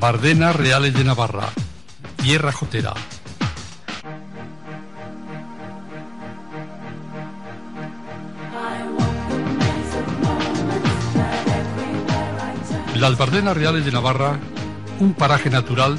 Bardenas Reales de Navarra, Tierra Jotera. Las Bardenas Reales de Navarra, un paraje natural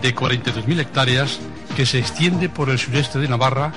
de 42.000 hectáreas que se extiende por el sureste de Navarra,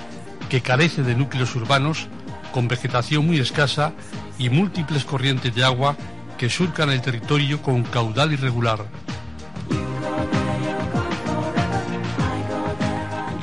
que carece de núcleos urbanos, con vegetación muy escasa y múltiples corrientes de agua que surcan el territorio con caudal irregular.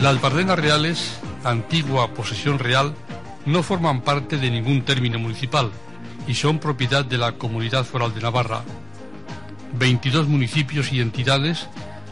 Las Bardenas Reales, antigua posesión real, no forman parte de ningún término municipal y son propiedad de la Comunidad Foral de Navarra. 22 municipios y entidades,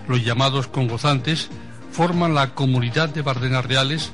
los llamados congozantes, forman la Comunidad de Bardenas Reales,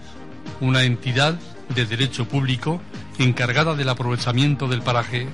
una entidad de derecho público encargada del aprovechamiento del paraje.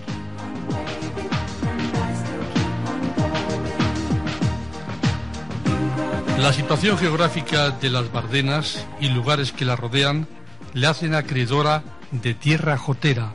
La situación geográfica de las Bardenas y lugares que la rodean le hacen acreedora de tierra jotera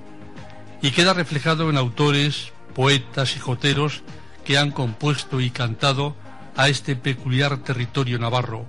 y queda reflejado en autores, poetas y joteros que han compuesto y cantado a este peculiar territorio navarro.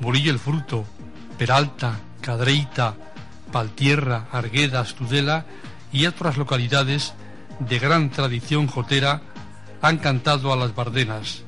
Morillo el Fruto, Peralta, Cadreita, Paltierra, Arguedas, Tudela y otras localidades de gran tradición jotera han cantado a las Bardenas.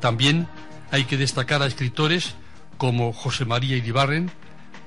También hay que destacar a escritores como José María Iribarren,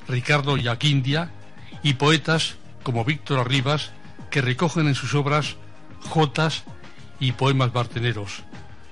Ricardo Yaquindia y poetas como Víctor Arribas que recogen en sus obras jotas y poemas barteneros.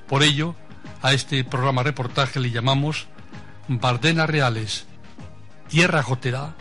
Por ello, a este programa reportaje le llamamos Bardenas Reales, Tierra Jotera.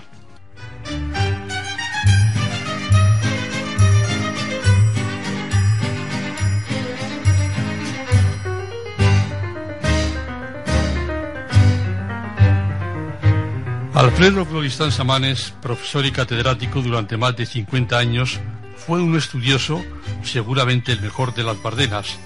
Alfredo Floristán Samanes, profesor y catedrático durante más de 50 años, fue un estudioso, seguramente el mejor de las Bardenas,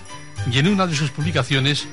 y en una de sus publicaciones,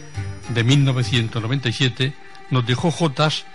de 1997, nos dejó jotas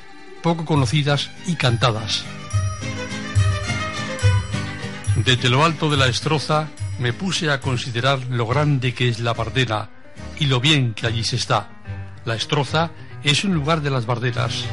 poco conocidas y cantadas. Desde lo alto de la estroza me puse a considerar lo grande que es la Bardena y lo bien que allí se está. La estroza es un lugar de las Bardenas.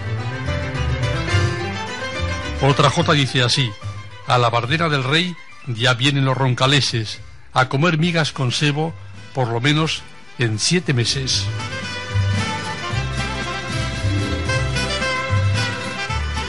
Otra jota dice así, a la Bardena del Rey ya vienen los roncaleses a comer migas con sebo por lo menos en siete meses.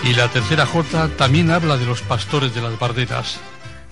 Y la tercera J también habla de los pastores de las Bardenas.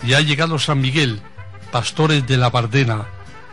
Ya ha llegado San Miguel, pastores de la Bardena,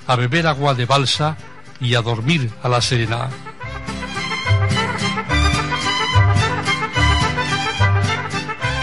a beber agua de balsa y a dormir a la serena.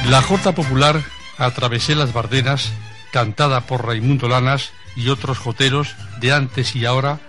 La Jota popular Atravesé las Bardenas, cantada por Raimundo Lanas y otros joteros de antes y ahora,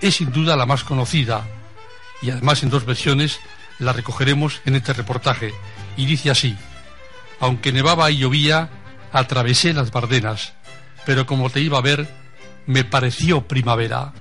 es sin duda la más conocida. Y además en dos versiones la recogeremos en este reportaje. Y dice así, aunque nevaba y llovía, atravesé las Bardenas, pero como te iba a ver, me pareció primavera.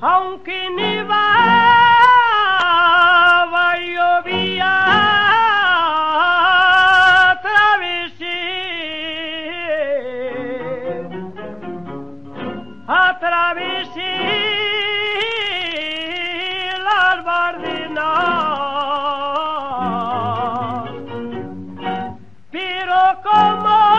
aunque neva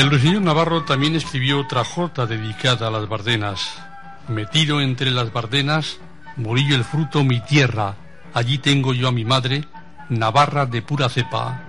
el ruiseñor Navarro también escribió otra jota dedicada a las Bardenas. Metido entre las Bardenas, morillo el fruto mi tierra, allí tengo yo a mi madre, Navarra de pura cepa.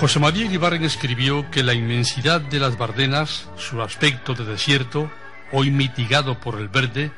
José María Iribarren escribió que la inmensidad de las Bardenas, su aspecto de desierto, hoy mitigado por el verde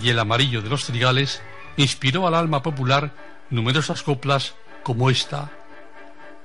y el amarillo de los trigales, inspiró al alma popular numerosas coplas como esta.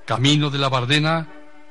Camino de la Bardena,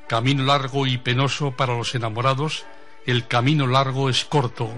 camino largo y penoso para los enamorados, el camino largo es corto.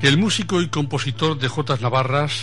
El músico y compositor de Jotas Navarras,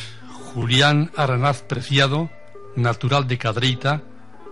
Julián Aranaz Preciado, natural de Cadreita,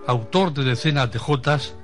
autor de decenas de jotas,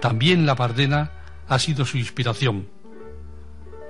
también la Bardena ha sido su inspiración.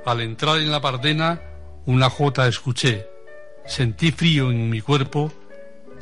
Al entrar en la Bardena, una jota escuché, sentí frío en mi cuerpo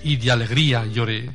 y de alegría lloré.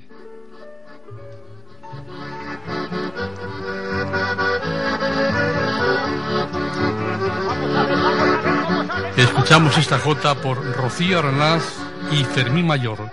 Escuchamos esta jota por Rocío Aranaz y Fermín Mayor.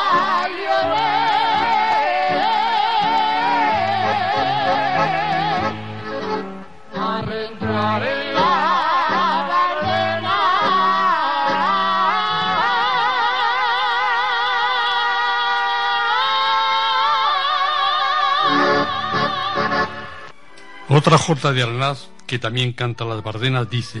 De Arnaz, que también canta las Bardenas, dice,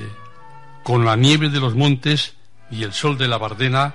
con la nieve de los montes y el sol de la Bardena,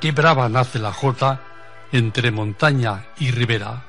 qué brava nace la jota entre montaña y ribera.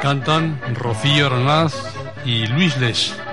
Cantan Rocío Arnaz y Luis Les.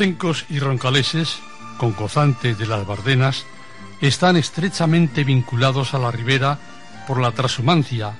Y roncaleses, con cozante de las Bardenas, están estrechamente vinculados a la ribera por la transhumancia.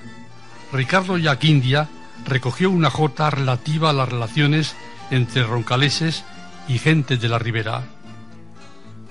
Ricardo Yaquindia recogió una jota relativa a las relaciones entre roncaleses y gente de la ribera.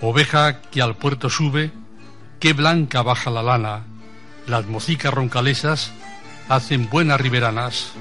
Oveja que al puerto sube, qué blanca baja la lana. Las mocicas roncalesas hacen buenas riberanas.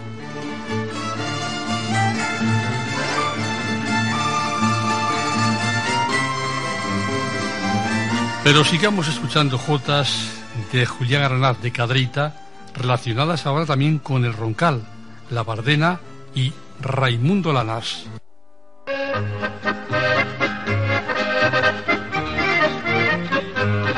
Pero sigamos escuchando jotas de Julián Aranaz de Cadreita, relacionadas ahora también con el Roncal, la Bardena y Raimundo Lanás.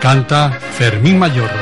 Canta Fermín Mayor.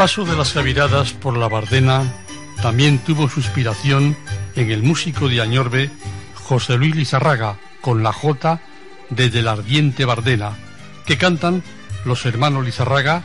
Paso de las Javiradas por la Bardena también tuvo su inspiración en el músico de Añorbe, José Luis Lizarraga, con la Jota desde la ardiente Bardena, que cantan los hermanos Lizarraga,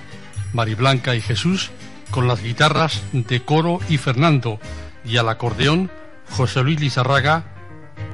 Mariblanca y Jesús, con las guitarras de Coro y Fernando, y al acordeón José Luis Lizarraga,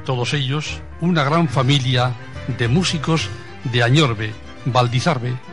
todos ellos una gran familia de músicos de Añorbe, Valdizarbe.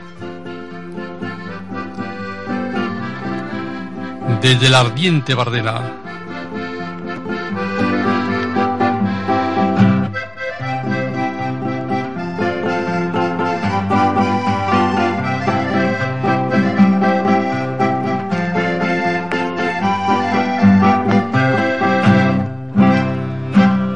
Desde la ardiente Bardena.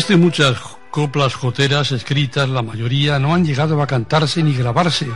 Existen muchas coplas joteras escritas, la mayoría no han llegado a cantarse ni grabarse,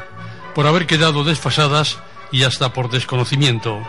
por haber quedado desfasadas y hasta por desconocimiento.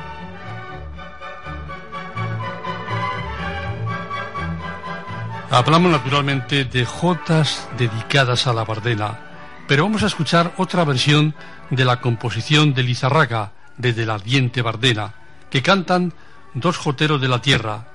Hablamos naturalmente de jotas dedicadas a la Bardena, pero vamos a escuchar otra versión de la composición de Lizarraga, desde la ardiente Bardena, que cantan dos joteros de la tierra,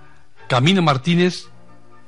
Camino Martínez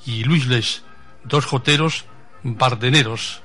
y Luis Les, dos joteros bardeneros.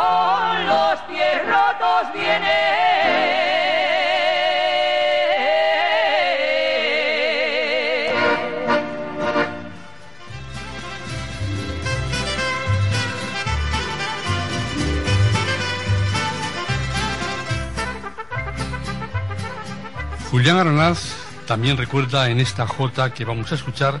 Julián Aranaz también recuerda en esta jota que vamos a escuchar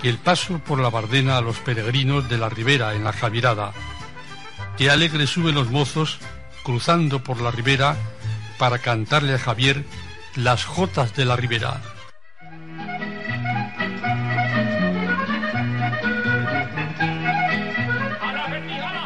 que el paso por la Bardena a los peregrinos de la Ribera en la Javirada. Que alegre suben los mozos cruzando por la ribera para cantarle a Javier las jotas de la ribera.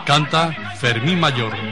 Canta Fermín Mayor.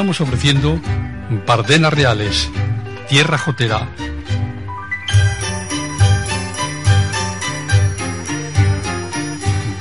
Estamos ofreciendo Bardenas Reales, Tierra Jotera.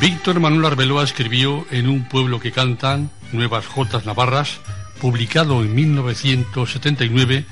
Víctor Manuel Arbeloa escribió En un pueblo que cantan, Nuevas Jotas Navarras, publicado en 1979,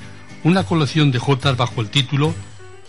una colección de jotas bajo el título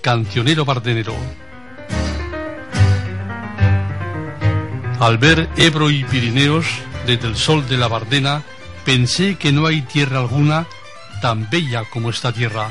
Cancionero Bardenero. Al ver Ebro y Pirineos, desde el sol de la Bardena, Pensé que no hay tierra alguna tan bella como esta tierra.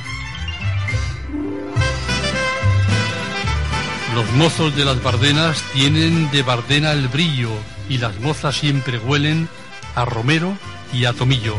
Los mozos de las Bardenas tienen de Bardena el brillo y las mozas siempre huelen a romero y a tomillo.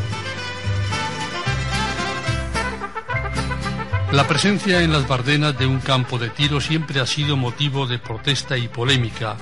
La presencia en las Bardenas de un campo de tiro siempre ha sido motivo de protesta y polémica,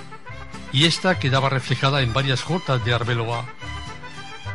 y esta quedaba reflejada en varias jotas de Arbeloa.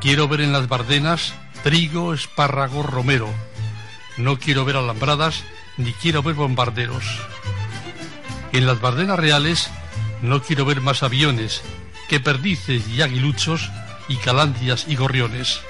Quiero ver en las Bardenas trigo, espárrago, romero. No quiero ver alambradas ni quiero ver bombarderos. En las Bardenas reales no quiero ver más aviones que perdices y aguiluchos y calandias y gorriones.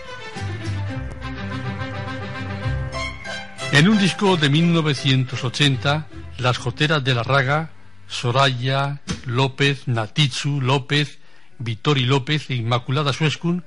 En un disco de 1980, las joteras de la raga, Soraya, López, Natichu, López, Vitori López e Inmaculada Suescun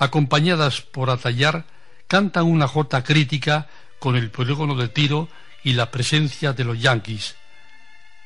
acompañadas por Atallar, cantan una jota crítica con el polígono de tiro y la presencia de los yanquis.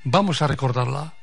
Vamos a recordarla.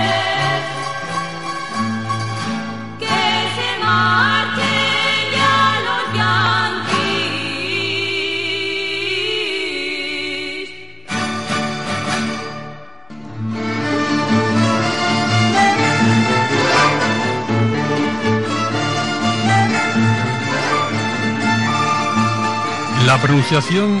Pronunciación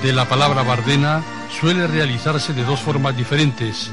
de la palabra Bardena suele realizarse de dos formas diferentes,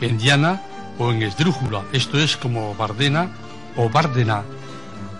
en diana o en esdrújula, esto es como Bardena o Bardena.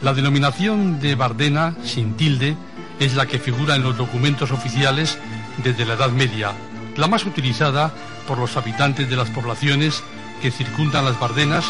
La denominación de Bardena, sin tilde, es la que figura en los documentos oficiales desde la Edad Media, la más utilizada por los habitantes de las poblaciones que circundan las Bardenas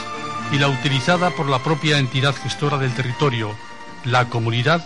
y la utilizada por la propia entidad gestora del territorio, la Comunidad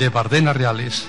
de Bardenas Reales.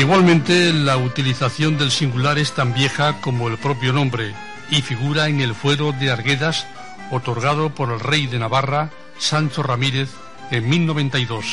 Igualmente, la utilización del singular es tan vieja como el propio nombre y figura en el fuero de Arguedas otorgado por el rey de Navarra, Sancho Ramírez, en 1092.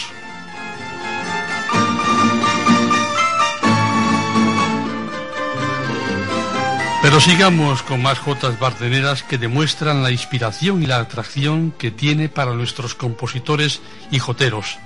Pero sigamos con más jotas bardeneras que demuestran la inspiración y la atracción que tiene para nuestros compositores y joteros.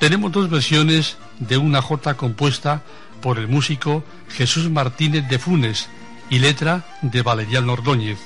Tenemos dos versiones de una jota compuesta por el músico Jesús Martínez de Funes y letra de Valeriano Ordóñez.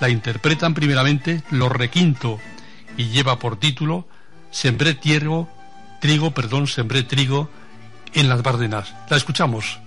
La interpretan primeramente Los Requinto y lleva por título Sembré trigo, trigo, perdón, sembré trigo en las Bardenas. La escuchamos.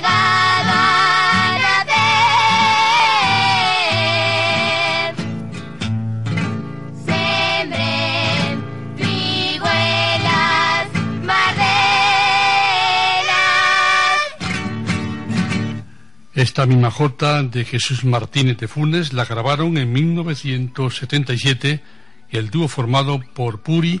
Misma jota de Jesús Martínez de Funes la grabaron en 1977 el dúo formado por Puri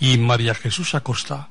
y María Jesús Acosta.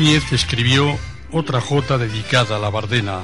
Ordóñez escribió otra jota dedicada a la Bardena.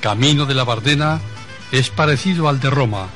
Camino de la Bardena es parecido al de Roma.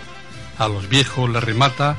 A los viejos les remata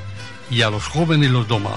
y a los jóvenes los doma.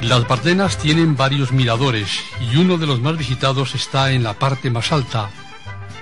Las Bardenas tienen varios miradores y uno de los más visitados está en la parte más alta,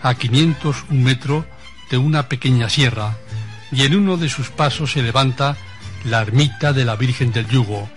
a 501 metros de una pequeña sierra, y en uno de sus pasos se levanta la ermita de la Virgen del Yugo,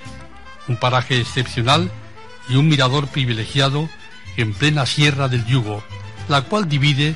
un paraje excepcional y un mirador privilegiado en plena sierra del Yugo, la cual divide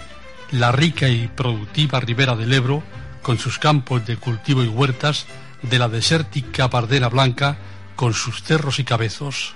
la rica y productiva ribera del Ebro con sus campos de cultivo y huertas de la desértica Bardena Blanca con sus cerros y cabezos.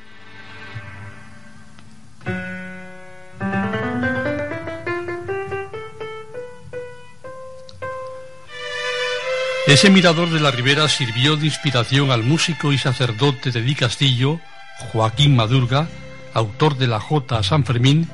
Ese mirador de la ribera sirvió de inspiración al músico y sacerdote de Di Castillo, Joaquín Madurga, autor de la Jota San Fermín,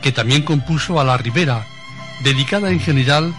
que también compuso a la ribera, dedicada en general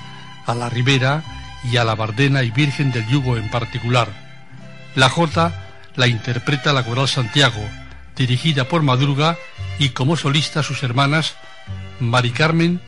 a la ribera y a la Bardena y Virgen del Yugo en particular. La Jota la interpreta la Coral Santiago, dirigida por Madruga y como solista sus hermanas Mari Carmen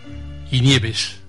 y Nieves.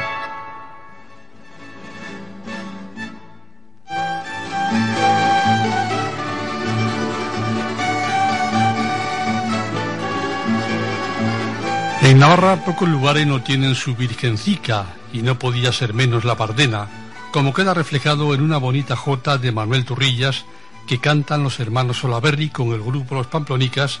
En Navarra pocos lugares no tienen su virgencica y no podía ser menos la Pardena, como queda reflejado en una bonita jota de Manuel Turrillas que cantan los hermanos Solaberri con el grupo Los Pamplonicas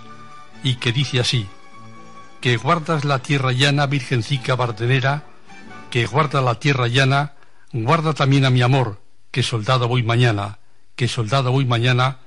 y que dice así, que guardas la tierra llana, virgencica bardenera, que guarda la tierra llana, guarda también a mi amor, que soldado voy mañana, que soldado voy mañana,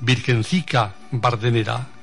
virgencica bardenera.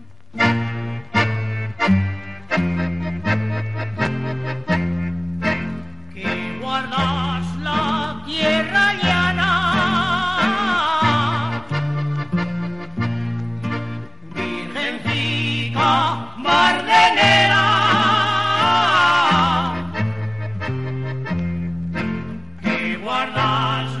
guardas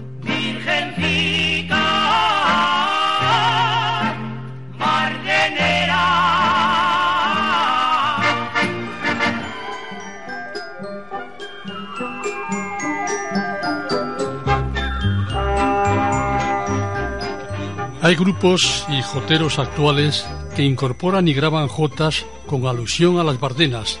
Hay grupos y joteros actuales que incorporan y graban jotas con alusión a las bardenas.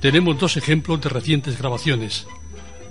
Tenemos dos ejemplos de recientes grabaciones.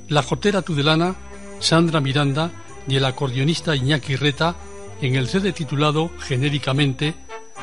La jotera tudelana Sandra Miranda y el acordeonista Iñaki Reta en el CD titulado genéricamente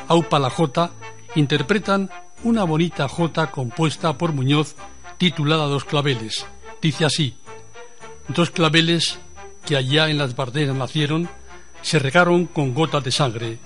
Aupa la Jota interpretan una bonita jota compuesta por Muñoz titulada Dos claveles. Dice así: Dos claveles que allá en las bardenas nacieron se regaron con gotas de sangre.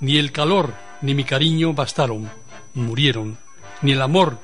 Ni el calor ni mi cariño bastaron, murieron. Ni el amor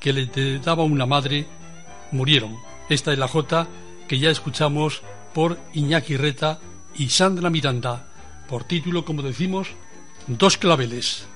que le daba una madre, murieron. Esta es la jota que ya escuchamos por Iñaki Reta y Sandra Miranda, por título, como decimos, Dos claveles.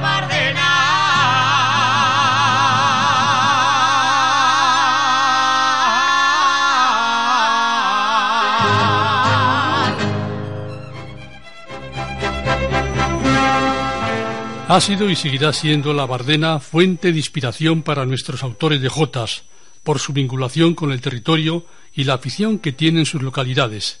Ha sido y seguirá siendo la Bardena fuente de inspiración para nuestros autores de jotas, por su vinculación con el territorio y la afición que tienen sus localidades.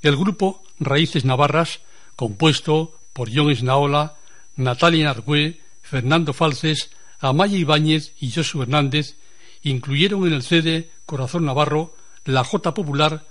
El grupo Raíces Navarras, compuesto por John Esnaola, Natalia Nargüe, Fernando Falces, Amaya Ibáñez y Josu Hernández, incluyeron en el CD Corazón Navarro la jota popular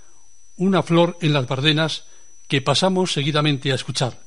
Una flor en las Bardenas que pasamos seguidamente a escuchar.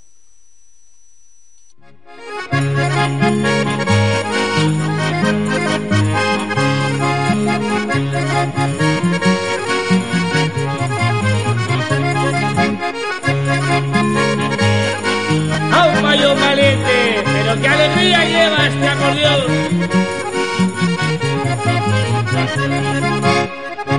Qué alegría lleva este acordeón!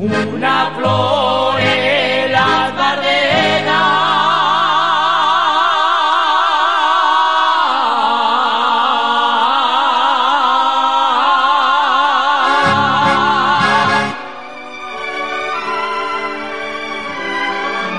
una flor en las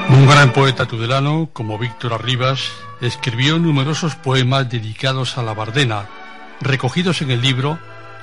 Un gran poeta tudelano como Víctor Arribas escribió numerosos poemas dedicados a la Bardena, recogidos en el libro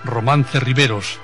Romance Riveros,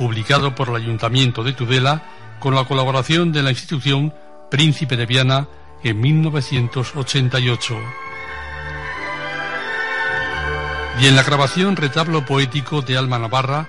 publicado por el Ayuntamiento de Tudela con la colaboración de la institución Príncipe de Viana en 1988. Y en la grabación Retablo Poético de Alma Navarra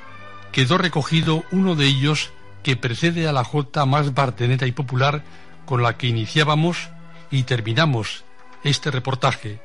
quedó recogido uno de ellos que precede a la jota más bardenera y popular con la que iniciábamos y terminamos este reportaje.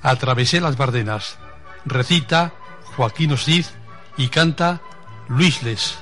Atravesé las Bardenas, recita Joaquín Osiz y canta Luis Les.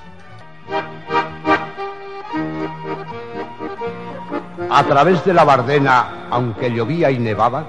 A través de la Bardena, aunque llovía y nevaba,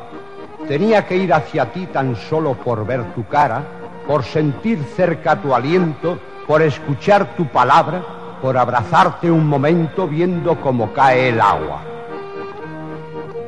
tenía que ir hacia ti tan solo por ver tu cara, por sentir cerca tu aliento, por escuchar tu palabra, por abrazarte un momento viendo cómo cae el agua.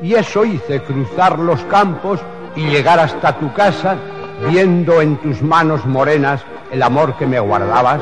Y eso hice, cruzar los campos y llegar hasta tu casa, viendo en tus manos morenas el amor que me guardabas,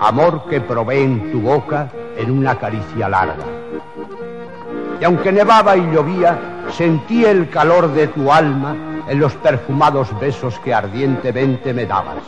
amor que probé en tu boca en una caricia larga. Y aunque nevaba y llovía, sentí el calor de tu alma en los perfumados besos que ardientemente me dabas.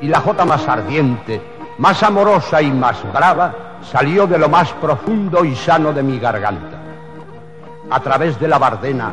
Y la jota más ardiente, más amorosa y más brava, salió de lo más profundo y sano de mi garganta. A través de la bardena,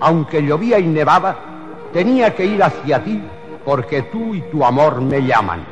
aunque llovía y nevaba, tenía que ir hacia ti porque tú y tu amor me llaman.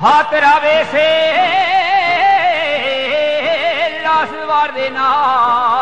Atravesé las bardenas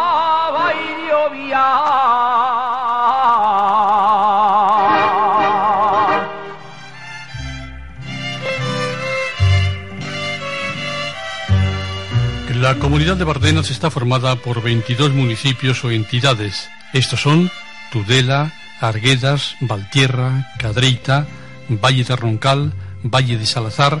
comunidad de Bardenas está formada por 22 municipios o entidades. Estos son Tudela, Arguedas, Valtierra, Cadreita, Valle de Roncal, Valle de Salazar,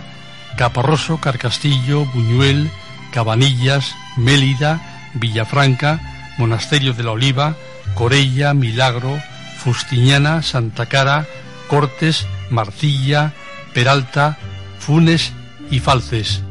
Caparroso, Carcastillo, Buñuel, Cabanillas, Mélida, Villafranca, Monasterio de la Oliva, Corella, Milagro, Fustiñana, Santa Cara, Cortes, Marcilla, Peralta, Funes y Falces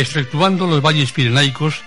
exceptuando los valles pirenaicos,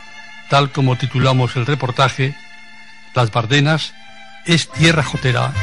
tal como titulamos el reportaje, Las Bardenas es tierra jotera.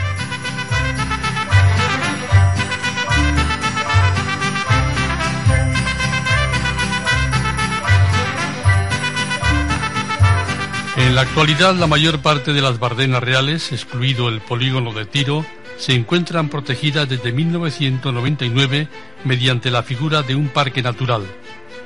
En la actualidad, la mayor parte de las Bardenas reales, excluido el polígono de Tiro, se encuentran protegidas desde 1999 mediante la figura de un parque natural.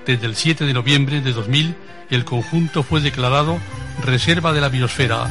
Desde el 7 de noviembre de 2000, el conjunto fue declarado Reserva de la Biosfera.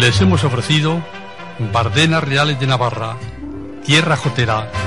Les hemos ofrecido Bardenas Reales de Navarra, Tierra Jotera.